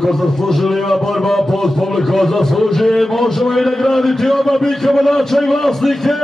Publiko zaslužili ova borba, post publiko zaslužuje, možemo i nagraditi oba bika vodača i vlasnike.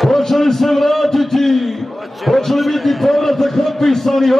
Hoće li se vratiti? Hoće li biti povratak otpisani?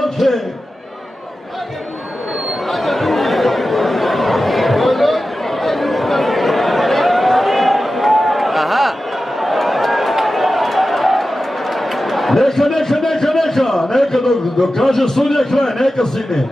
Aha, Neka, neka, neka, neka, neka dok, dok kaže sudija kraj, neka sine.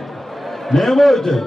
Nemojte.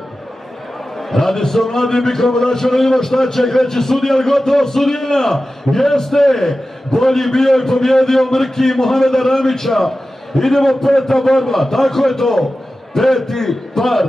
Radi se o mladim mikrovodačima, da vidimo šta će reći sudija, ali gotovo sudija. Jeste, bolji bio i pobjedio Mrki Mohameda Ramića. Idemo peta borba, tako je to. Peti par.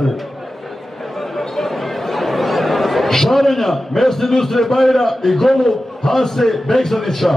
Šaranja, mesne industrije Bajra i golu Hase Bekzanića.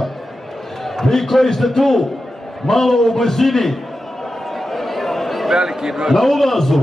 Vi koji ste tu, malo u blizini, veliki broj. na ulazu,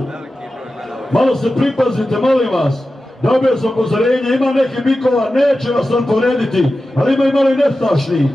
malo se pripazite, molim vas. Dobio sam upozorenje, ima neki bikova, neće vas on povrediti, ali ima i malo i nestašni.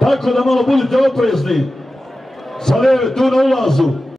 Tako da malo budite oprezni. Sa leve, tu na ulazu.